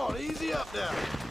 Come on, easy up now.